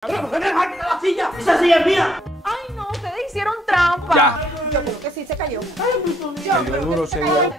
¿Por qué me la silla? ¡Esa silla es mía! Ay, no, ustedes hicieron trampa. Ya. Yo creo que sí se cayó. Se dio duro, se dio.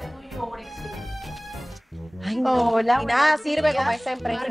Ay, no. Hola. Y nada sirve como esta empresa.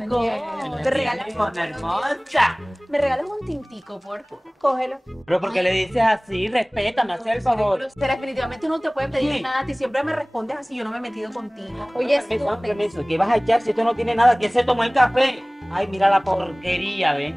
Te regalas, hermosa! me regalas un tintico, por favor. Cógelo. Pero porque le dices así, respétame, haz el favor. Pero definitivamente no te puede pedir Sí. nada a ti. Siempre me respondes así. Yo no me he metido contigo. Oye, Permiso, estúpido. permiso, ¿qué vas a echar si esto no tiene nada? ¿Quién se tomó el café? Ay, mira la porquería, ¿ves?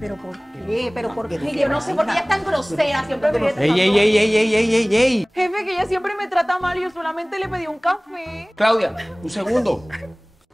¿Pero por qué? ¿Pero por qué? Yo no sé por qué ella es tan grosera. Siempre me grita Ey, ey, ey, ey, ey, ey, ey, ey. Jefe, que ella siempre me trata mal. Yo solamente le pedí un café. Claudia, un segundo.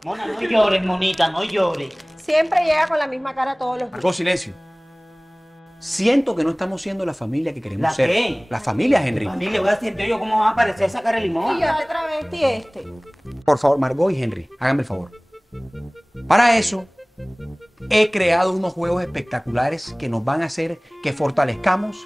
Mona, no llores, monita, no llores. Siempre llega con la misma cara todos los días. Marcó silencio. Siento que no estamos siendo la familia que queremos ¿La ser. qué? La familia, Henry. A mí le voy a decir yo cómo va a aparecer esa cara de limón. Y yo te travesti este. Por favor, Margot y Henry, háganme el favor. Para eso, he creado unos juegos espectaculares que nos van a hacer que fortalezcamos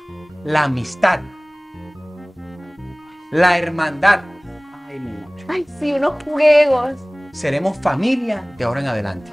la amistad, la hermandad. Ay, mi. Ay, sí, unos juegos. Seremos familia de ahora en adelante.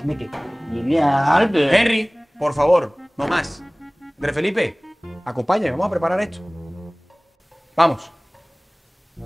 Henry, por favor, no más. Andrés Felipe, acompáñame, vamos a preparar esto. Vamos.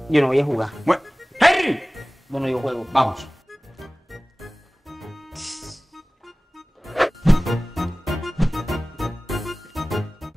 Yo no voy a jugar. Bueno, Henry, Bueno, yo juego. vamos.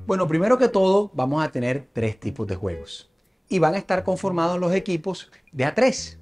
Bueno, primero que todo, vamos a tener tres tipos de juegos. Y van a estar conformados los equipos de a tres.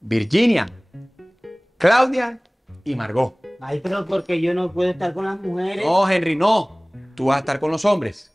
Virginia, Claudia y Margot. Ay, pero porque yo no puedo estar con las mujeres. No, Henry, no. Tú vas a estar con los hombres.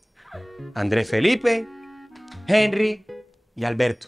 Andrés Felipe, Henry y Alberto.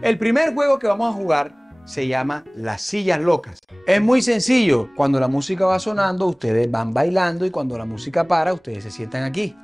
El primer juego que vamos a jugar se llama Las sillas locas. Es muy sencillo. Cuando la música va sonando, ustedes van bailando y cuando la música para, ustedes se sientan aquí.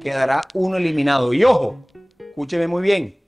Quedará uno eliminado. Y ojo, escúcheme muy bien.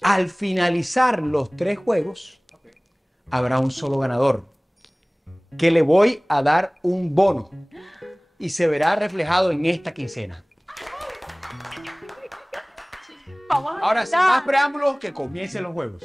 Al finalizar los tres juegos, habrá un solo ganador que le voy a dar un bono y se verá reflejado en esta quincena. Ahora, sin más preámbulos, que comiencen los juegos.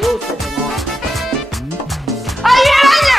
Lúcete, mona. ¡Ay, araña!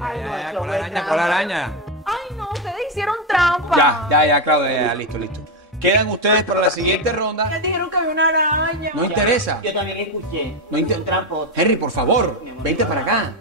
Ay, no, eso con la araña, con la araña. Ay, no, ustedes hicieron trampa. Ya, ya, ya, Claudia, ya, listo, listo. Quedan ustedes para la siguiente ronda. Ya dijeron que había una araña. No interesa. Yo también escuché. No inter- un trampo. Henry, por favor, vente para acá.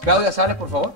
Claudia, sales, por favor.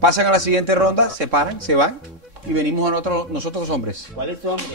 Pasan a la siguiente ronda, se paran, se van y venimos a nosotros, nosotros los hombres. ¿Cuáles hombres?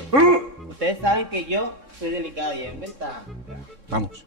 Ustedes saben que yo soy delicada y en verdad. Vamos.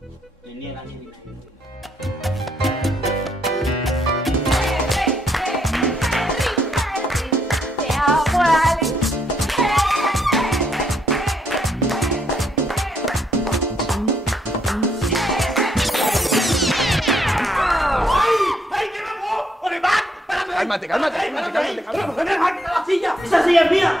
Cálmate, cálmate, cálmate, cálmate, cálmate. ¿Por qué me dejaste la silla? ¡Esa silla es mía!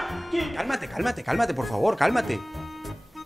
Cálmate, cálmate, cálmate, por favor, cálmate.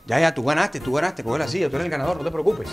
Ya, ya, tú ganaste, tú ganaste, coge la silla, tú eres el ganador, no te preocupes.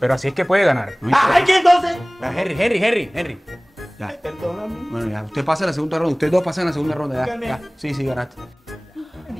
Pero así es que puede ganar. ¡Ay, qué entonces! Ya, Henry, Henry, Henry, Henry. Ya. Perdóname. Bueno, ya, usted pasa la segunda ronda, ustedes dos pasan la segunda ronda, ya. Ya. Sí, sí, ganaste.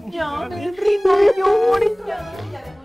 Ya, Henry, no llores. Ya, ya no llores.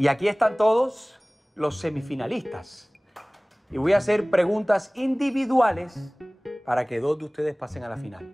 Y aquí están todos los semifinalistas. Y voy a hacer preguntas individuales para que dos de ustedes pasen a la final.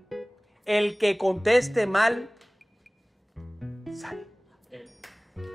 El que conteste mal, sale.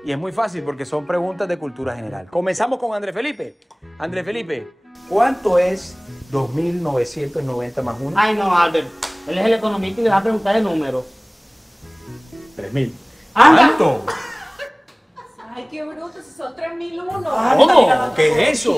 Y es muy fácil porque son preguntas de cultura general. Comenzamos con Andrés Felipe. Andrés Felipe, ¿cuánto es 2.990 más 1? Ay, no, Albert. Él es el economista y le va a preguntar el número. 3.000. ¡Anda! ¿Cuánto? Qué bruto, si son 3001. ¿Cómo? ¿Qué es eso?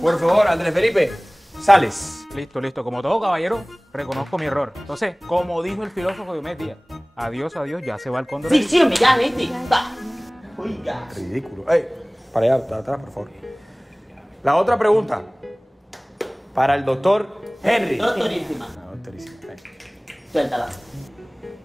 Por favor, Andrés Felipe, sales. Listo, listo. Como todo caballero, reconozco mi error. Entonces, como dijo el filósofo Diomedes Díaz, adiós, adiós, ya se va el cóndor. Sí, sí, hombre, ya, vete. Va. Oiga. Ridículo. Ey, para allá, para atrás, por favor. La otra pregunta. Para el doctor Henry. Doctorísima. Ah, doctorísimo. Ven. Suéltala.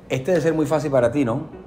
Este debe ser muy fácil para ti, ¿no?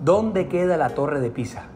¿Dónde queda la torre de Pisa?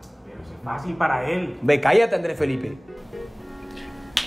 Fácil para él. Ve, cállate, Andrés Felipe.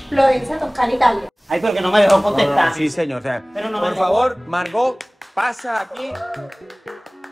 Florencia Toscana Italia. Ay, porque no me dejó contestar. Sí, señor. o sea, Pero no me por dejó. favor, Margot, pasa aquí.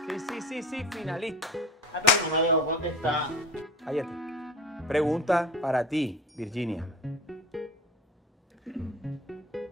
Sí, sí, sí, sí, finalista. Ay, pero no me dejó contestar. Cállate. Pregunta para ti, Virginia.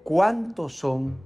¿Cuántos son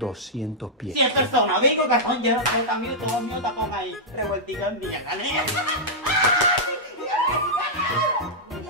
200 pies? 100 personas, Vico, cajón lleno, 30 mil, todos los míos tapón ahí, revueltica en Villa Canela.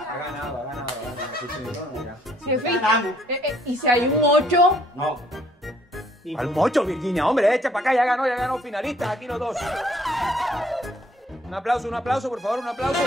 Ha ganado, ha ganado, ha ganado. Eh, eh, y si hay un 8, No. Al mocho, Virginia, hombre, echa para acá, ya ganó, ya ganó, finalistas aquí los dos. Un aplauso, un aplauso, por favor, un aplauso.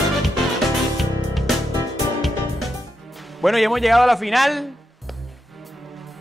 Bueno, y hemos llegado a la final.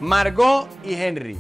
Margot y Henry.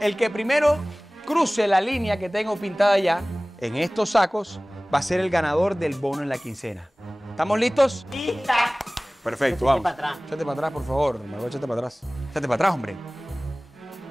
El que primero cruce la línea que tengo pintada ya en estos sacos va a ser el ganador del bono en la quincena. ¿Estamos listos? ¡Lista! Perfecto, Échate vamos. para atrás. Échate para atrás, por favor. Échate para atrás. Échate para atrás, hombre.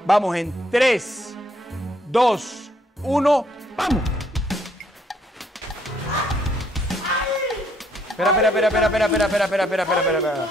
Vamos en 3, 2, 1, ¡vamos! Espera, espera, espera, espera, espera, espera, espera, espera, espera, espera, espera.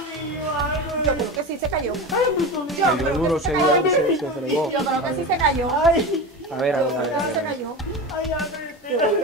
Yo creo que sí se cayó. Se dio duro, se dio, se, se fregó. Yo creo que sí se cayó. A ver, a ver, a ver, a ver, cayó.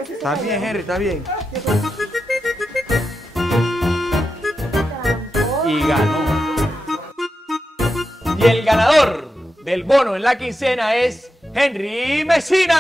Está bien, Henry, está bien. Y ganó. Y el ganador del bono en la quincena es Henry Mesina.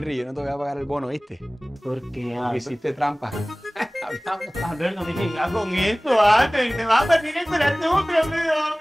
Henry, yo no te voy a pagar el bono, ¿viste? ¿Por qué, Porque hiciste trampa. Albert, no me digas con esto, Albert. Te vas a perder el corazón, pero me da.